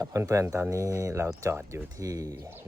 ครับเพื่อนๆตอนนี้เราจอดอยู่ที่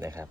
นะครับ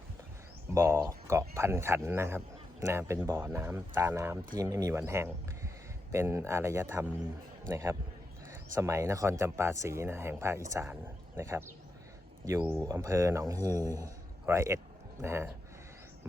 บ่อเกาะพันขันนะครับนะเป็นบ่อน้ำตาน้ำที่ไม่มีวันแห้งเป็นอารยธรรมนะครับ สมัยนครจำปาสีนะแห่งภาคอีสานนะครับ อยู่อำเภอหนองฮีร้อยเอ็ดนะฮะ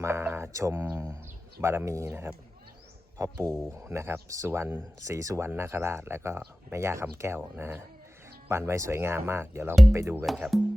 มาชมบารมีนะครับพ่อปู่นะครับ สุวรรณศรีสุวรรณนาคราช แล้วก็แม่ย่าคำแก้วนะฮะ ปั้นไว้สวยงามมาก เดี๋ยวเราไปดูกันครับ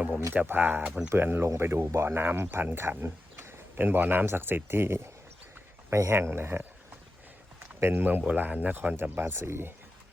ดี๋ยวผมจะพาเพื่อนๆลงไปดูบ่อน้ำพันขัน เป็นบ่อน้ำศักดิ์สิทธิ์ที่ไม่แห้งนะฮะ เป็นเมืองโบราณนครจำปาสี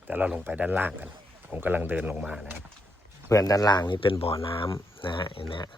แต่เราลงไปด้านล่างกัน ผมกำลังเดินลงมานะครับ เพื่อนด้านล่างนี่เป็นบ่อน้ำนะฮะเห็นไหมฮะ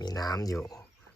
มีน้ำอยู่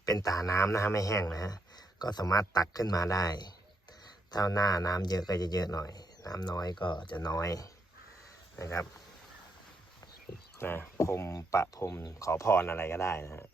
เป็นตาน้ำนะฮะไม่แห้งนะฮะก็สามารถตักขึ้นมาได้ ถ้าหน้าน้ำเยอะก็จะเยอะหน่อย น้ำน้อยก็จะน้อยนะครับ นะพรมประพรมขอพรอะไรก็ได้นะฮะ